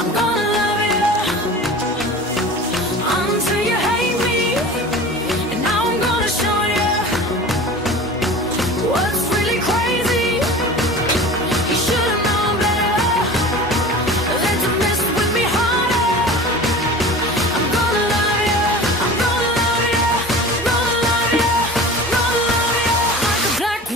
I'm gonna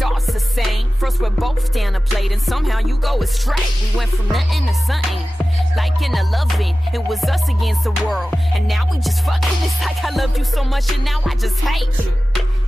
starts the same. First we're both down a plate, and somehow you go astray. We went from nothing to something, liking to loving. It was us against the world, and now we just fucking. It's like I loved you so much, and now I just hate you.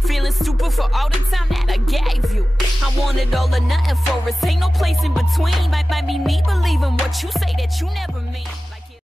Feeling stupid for all the time that I gave you. I wanted all or nothing for us. Ain't no place in between. Might, might be me believing what you say that you never mean.